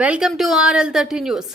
Welcome to R L thirty news.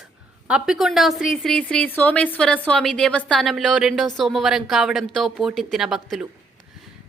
Appikonda Sri Sri Sri Someswara Swamy దేవస్థానంలో రెండో సోమవారం కావడంతో పోటెత్తిన భక్తులు.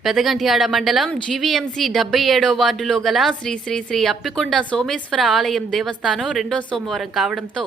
పెదగంటియాడ మండలం జీవీఎంసీ డెబ్బై ఏడో వార్డులో గల శ్రీ శ్రీ శ్రీ అప్పికొండ సోమేశ్వర ఆలయం దేవస్థానం రెండో సోమవారం కావడంతో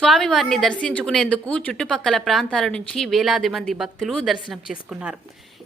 స్వామివారిని దర్శించుకునేందుకు చుట్టుపక్కల ప్రాంతాల నుంచి వేలాది మంది భక్తులు దర్శనం చేసుకున్నారు.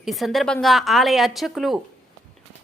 ఈ సందర్భంగా ఆలయ అర్చకులు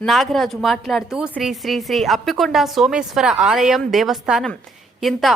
నాగరాజు మాట్లాడుతూ శ్రీ శ్రీ శ్రీ అప్పికొండ సోమేశ్వర ఆలయం దేవస్థానం ఇంత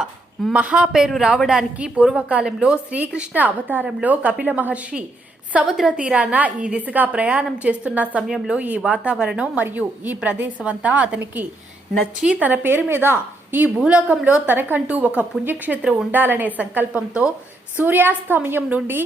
మహా పేరు రావడానికి పూర్వకాలంలో శ్రీకృష్ణ అవతారంలో కపిల మహర్షి సముద్ర తీరాన ఈ దిశగా ప్రయాణం చేస్తున్న సమయంలో ఈ వాతావరణం మరియు ఈ ప్రదేశమంతా అతనికి నచ్చి తన పేరు మీద ఈ భూలోకంలో తనకంటూ ఒక పుణ్యక్షేత్రం ఉండాలనే సంకల్పంతో సూర్యాస్తమయం నుండి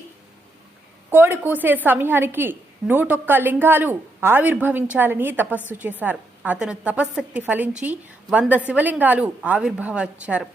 కోడి కూసే సమయానికి నూటొక్క లింగాలు ఆవిర్భవించాలని తపస్సు చేశారు. అతను తపశ్శక్తి ఫలించి వంద శివలింగాలు ఆవిర్భవించారు.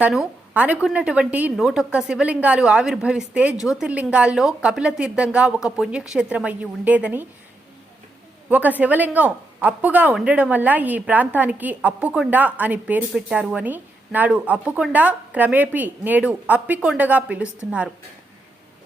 తను అనుకున్నటువంటి నూటొక్క శివలింగాలు ఆవిర్భవిస్తే జ్యోతిర్లింగాల్లో కపిలతీర్థంగా ఒక పుణ్యక్షేత్రం అయ్యి ఉండేదని ఒక శివలింగం అప్పుగా ఉండడం వల్ల ఈ ప్రాంతానికి అప్పుకొండ అని పేరు పెట్టారు అని నాడు అప్పుకొండ క్రమేపీ నేడు అప్పికొండగా పిలుస్తున్నారు.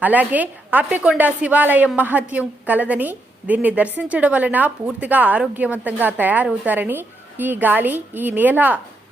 అలాగే అప్పికొండ శివాలయం మహత్యం కలదని దీన్ని దర్శించడం వలన పూర్తిగా ఆరోగ్యవంతంగా తయారవుతారని ఈ గాలి ఈ నేల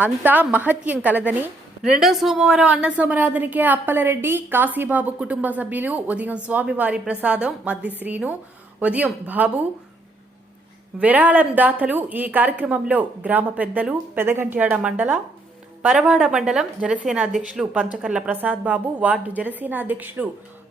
అంతా మహత్యం కలదని. రెండో సోమవారం అన్న సమరాధనకే అప్పలరెడ్డి కాశీబాబు కుటుంబ సభ్యులు ఉదయం స్వామివారి ప్రసాదం మద్ది శ్రీను ఉదయం బాబు విరాళం దాతలు ఈ కార్యక్రమంలో గ్రామ పెద్దలు పెదగంట్యాడ మండల పరవాడ మండలం జనసేన అధ్యక్షులు పంచకర్ల ప్రసాద్ బాబు వార్డు జనసేన అధ్యక్షులు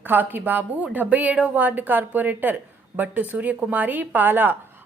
కాకిబాబు డెబ్బై ఏడో వార్డు కార్పొరేటర్ భట్టు సూర్యకుమారి పాల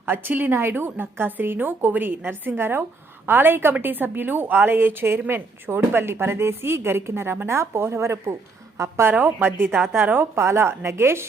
అచ్చిలినాయుడు నక్కా శ్రీను కొవరి నరసింగారావు ఆలయ కమిటీ సభ్యులు ఆలయ చైర్మన్ చోడుపల్లి పరదేశి గరికిన రమణ పోలవరపు అప్పారావు మద్ది తాతారావు పాల నగేష్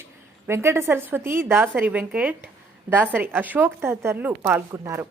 వెంకట సరస్వతి దాసరి వెంకట్ దాసరి అశోక్ తదితరులు పాల్గొన్నారు.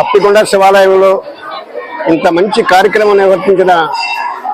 అప్పికొండ శివాలయంలో ఇంత మంచి కార్యక్రమం నిర్వర్తించిన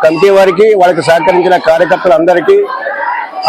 కమిటీ వారికి వాళ్ళకి సహకరించిన కార్యకర్తలందరికీ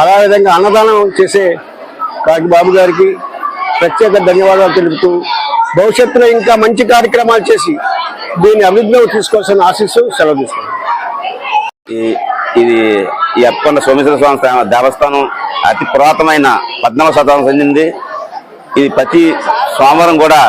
అదేవిధంగా అన్నదానం చేసే కాకి బాబు గారికి ప్రత్యేక ధన్యవాదాలు తెలుపుతూ భవిష్యత్తులో ఇంకా మంచి కార్యక్రమాలు చేసి దీన్ని అభివృద్ధిలోకి తీసుకోవాల్సిన ఆశీస్సు సెలవు తీసుకున్నాను ఈ ఇది ఈ అప్పన్న సోమేశ్వర స్వామి దేవస్థానం అతి పురాతనమైన పద్నాలుగు శతాబ్దం చెందింది. ఇది ప్రతి సోమవారం కూడా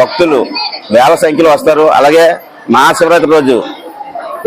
భక్తులు వేల సంఖ్యలో వస్తారు. అలాగే మహాశివరాత్రి రోజు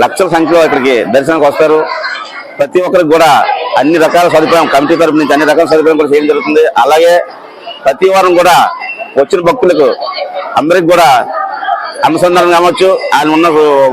లక్షల సంఖ్యలో ఇక్కడికి దర్శనానికి వస్తారు. ప్రతి ఒక్కరికి కూడా అన్ని రకాల సదుపాయం కమిటీ తరపు నుంచి అన్ని రకాల సదుపాయం కూడా చేయడం జరుగుతుంది. అలాగే ప్రతి వారం కూడా వచ్చిన భక్తులకు అందరికి కూడా అనుసంధానం కావచ్చు. ఆయన ఉన్న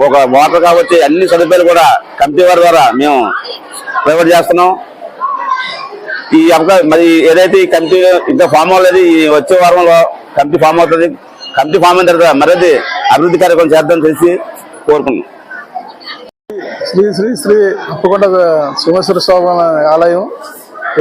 ఒక వాటర్ కావచ్చు అన్ని సదుపాయాలు కూడా కమిటీ వారి ద్వారా మేము ప్రొవైడ్ చేస్తున్నాం. ఈ అవకాశం మరి ఏదైతే ఈ కమిటీ ఇంకా ఫామ్ అవ్వలేదు ఈ వచ్చే వారంలో కమిటీ ఫామ్ అవుతుంది. కమిటీ ఫామ్ అయిన తర్వాత మరది అభివృద్ధి కార్యక్రమం చేద్దాం తెలిసి కోరుకున్నాం శ్రీ శ్రీ శ్రీ అప్పకొండ సోమేశ్వర స్వామి ఆలయం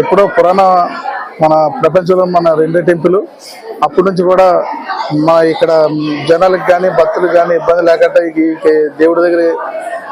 ఎప్పుడో పురాణ మన ప్రపంచంలో మన రెండో టెంపుల్. అప్పటి నుంచి కూడా మా ఇక్కడ జనాలకు కానీ భక్తులకు కానీ ఇబ్బంది లేకుండా ఈ దేవుడి దగ్గర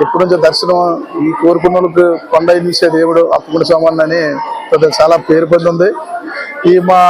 ఎప్పటి నుంచో దర్శనం ఈ కోరుకున్న వాళ్ళకి కొండ తీసే దేవుడు అప్పకొండ స్వామి అని పెద్ద చాలా పేరు పొందింది. ఈ మా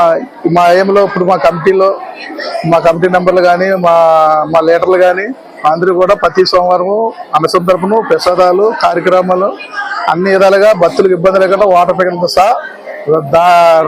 మా ఏంలో ఇప్పుడు మా కమిటీలో మా కమిటీ మెంబర్లు కానీ మా మా లీడర్లు కానీ అందరూ కూడా ప్రతి సోమవారం అన్న తరపును ప్రసాదాలు కార్యక్రమాలు అన్ని విధాలుగా భక్తులకు ఇబ్బంది లేకుండా వాటర్ ప్యాకెట్లతో సహా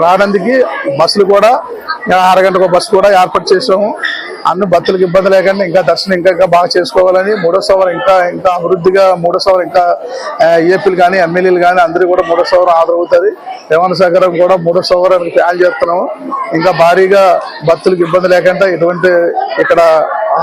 రానందుకు బస్సులు కూడా అరగంటకు బస్సు కూడా ఏర్పాటు చేసాము అన్ని భక్తులకు ఇబ్బంది లేకుండా ఇంకా దర్శనం ఇంకా ఇంకా బాగా చేసుకోవాలని మూడో సవరం ఇంకా ఇంకా అభివృద్ధిగా మూడో సవరం ఇంకా ఏపీలు కానీ ఎమ్మెల్యేలు కానీ అందరూ కూడా మూడో సోమవారం ఆదరవుతుంది రవాణా సహకారం కూడా మూడో సవరానికి ప్లాన్ చేస్తున్నాము. ఇంకా భారీగా భక్తులకు ఇబ్బంది లేకుండా ఎటువంటి ఇక్కడ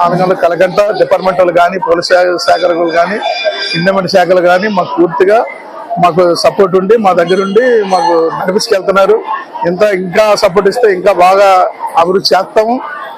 ఆనందంలో కలగంట డిపార్ట్మెంట్ వాళ్ళు కానీ పోలీస్ శాఖలు కానీ ఇండమెంట్ శాఖలు కానీ మాకు పూర్తిగా మాకు సపోర్ట్ ఉండి మా దగ్గర ఉండి మాకు నడిపించుకెళ్తున్నారు. ఇంత ఇంకా సపోర్ట్ ఇస్తే ఇంకా బాగా అభివృద్ధి చేస్తాము.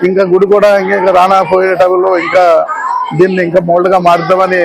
ఇంకా గుడి కూడా ఇంకా రానా పోయే టైంలో ఇంకా దీన్ని ఇంకా మోల్డ్గా మారుద్దామని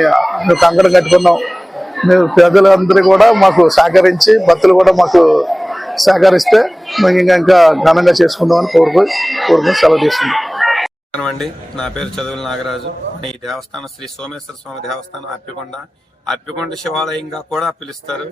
మేము కంకణం కట్టుకున్నాం. మేము ప్రజలందరూ కూడా మాకు సహకరించి భక్తులు కూడా మాకు సహకరిస్తే మేము ఇంకా ఇంకా ఘనంగా చేసుకుందామని కోరుకు కోరుకుని సెలవు తీసుకుంటాం నమస్కారం అండి. నా పేరు చదువుల నాగరాజు. ఈ దేవస్థానం శ్రీ సోమేశ్వర స్వామి దేవస్థానం అప్పికొండ. అప్పికొండ శివాలయంగా కూడా పిలుస్తారు.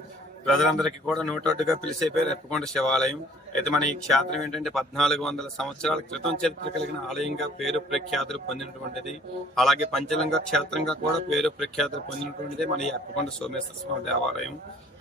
ప్రజలందరికీ కూడా నోటొడ్డుగా పిలిచే పేరు ఎప్పకొండ శివాలయం. అయితే మన ఈ క్షేత్రం ఏంటంటే పద్నాలుగు వందల సంవత్సరాల క్రితం చరిత్ర కలిగిన ఆలయంగా పేరు ప్రఖ్యాతులు పొందినటువంటిది. అలాగే పంచలింగ క్షేత్రంగా కూడా పేరు ప్రఖ్యాతులు పొందినటువంటిది మన ఈ అప్పకొండ సోమేశ్వర స్వామి దేవాలయం.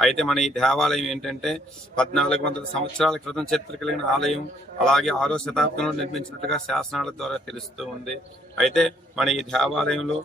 అయితే మన ఈ దేవాలయం ఏంటంటే పద్నాలుగు వందల సంవత్సరాల క్రితం చరిత్ర కలిగిన ఆలయం. అలాగే ఆరో శతాబ్దంలో నిర్మించినట్టుగా శాసనాల ద్వారా తెలుస్తూ ఉంది. అయితే మన ఈ దేవాలయంలో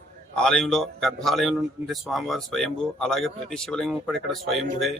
ఆలయంలో గర్భాలయంలో ఉన్నటువంటి స్వామివారి స్వయంభు అలాగే ప్రతి శివలింగం కూడా ఇక్కడ స్వయంభువే.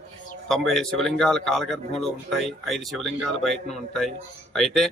తొంభై శివలింగాలు కాలగర్భంలో ఉంటాయి ఐదు శివలింగాలు బయటను ఉంటాయి. అయితే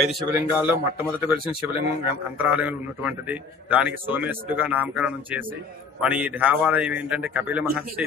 ఐదు శివలింగాల్లో మొట్టమొదటి వెలిసిన శివలింగం అంతరాలయంలో ఉన్నటువంటిది. దానికి సోమేశ్వరుడుగా నామకరణం చేసి మన ఈ దేవాలయం ఏంటంటే కపిల మహర్షి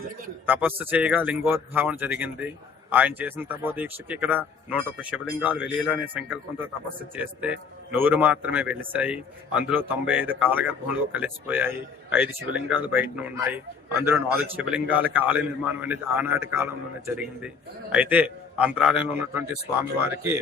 తపస్సు చేయగా లింగోద్భావన జరిగింది. ఆయన చేసిన తపోదీక్షకి ఇక్కడ నూట ఒక శివలింగాలు వెలియాలనే సంకల్పంతో తపస్సు చేస్తే నూరు మాత్రమే వెలిసాయి అందులో తొంభై ఐదు కాలగర్భంలో కలిసిపోయాయి. ఐదు శివలింగాలు బయటన ఉన్నాయి. అందులో నాలుగు శివలింగాలకి ఆలయ నిర్మాణం అనేది ఆనాటి కాలంలోనే జరిగింది. అయితే అంతరాలయంలో ఉన్నటువంటి స్వామివారికి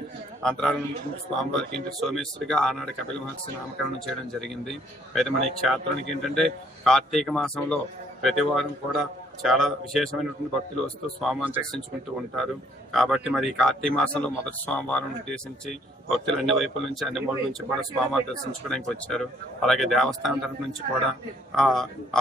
అంతరాలయంలో ఉన్నటువంటి స్వామివారికి ఏంటి? సోమేశ్వరిగా ఆనాడు కపిల మహర్షి నామకరణం చేయడం జరిగింది. అయితే మన ఈ క్షేత్రానికి ఏంటంటే కార్తీక మాసంలో ప్రతి వారం కూడా చాలా విశేషమైనటువంటి భక్తులు వస్తూ స్వామివారిని దర్శించుకుంటూ ఉంటారు. కాబట్టి మరి కార్తీక మాసంలో మొదటి స్వామివారం ఉద్దేశించి భక్తులు అన్ని వైపుల నుంచి అన్ని మూల నుంచి కూడా స్వామివారు దర్శించుకోవడానికి వచ్చారు. అలాగే దేవస్థానం తరఫు నుంచి కూడా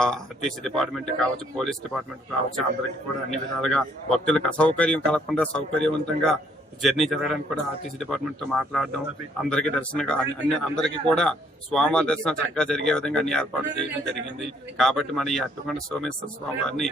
ఆర్టీసీ డిపార్ట్మెంట్ కావచ్చు పోలీస్ డిపార్ట్మెంట్ కావచ్చు అందరికీ కూడా అన్ని విధాలుగా భక్తులకు అసౌకర్యం కలగకుండా సౌకర్యవంతంగా జర్నీ జరగడానికి కూడా ఆర్టీసీ డిపార్ట్మెంట్తో మాట్లాడడం అందరికీ దర్శనంగా అన్ని- అందరికీ కూడా స్వామివారి దర్శనం చక్కగా జరిగే విధంగా అన్ని ఏర్పాట్లు చేయడం జరిగింది. కాబట్టి మన ఈ అట్టుకొండ సోమేశ్వర స్వామి వారిని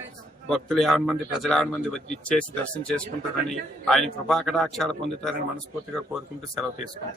భక్తులు యాభై మంది ప్రజలు యాభై మంది వచ్చి ఇచ్చేసి దర్శనం చేసుకుంటారని ఆయన కృపాకటాక్షాలు పొందుతారని మనస్ఫూర్తిగా కోరుకుంటూ సెలవు తీసుకుంటాం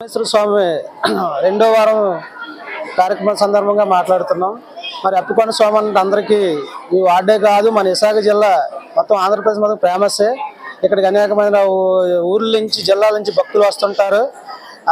సోమేశ్వర స్వామి రెండో వారం కార్యక్రమం సందర్భంగా మాట్లాడుతున్నాం. మరి అప్పుకొండ స్వామి అంటే అందరికీ ఈ వార్డే కాదు మన విశాఖ జిల్లా మొత్తం ఆంధ్రప్రదేశ్ మొత్తం ఫేమస్సే ఇక్కడికి అనేకమైన ఊర్ల నుంచి జిల్లాల నుంచి భక్తులు వస్తుంటారు.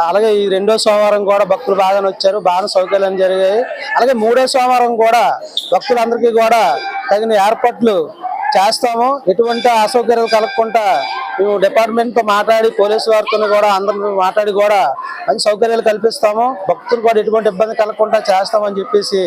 అలాగే ఈ రెండో సోమవారం కూడా భక్తులు బాగానే వచ్చారు బాగా సౌకర్యాలు జరిగాయి. అలాగే మూడో సోమవారం కూడా భక్తులందరికీ కూడా తగిన ఏర్పాట్లు చేస్తాము. ఎటువంటి అసౌకర్యాలు కలగకుండా మేము డిపార్ట్మెంట్తో మాట్లాడి పోలీసు వారితో కూడా అందరితో మాట్లాడి కూడా మంచి సౌకర్యాలు కల్పిస్తాము. భక్తులు కూడా ఎటువంటి ఇబ్బంది కలగకుండా చేస్తామని చెప్పేసి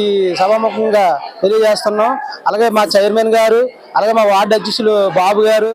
ఈ సభాముఖంగా తెలియజేస్తున్నాం. అలాగే మా చైర్మన్ గారు అలాగే మా వార్డు అధ్యక్షులు బాబు గారు.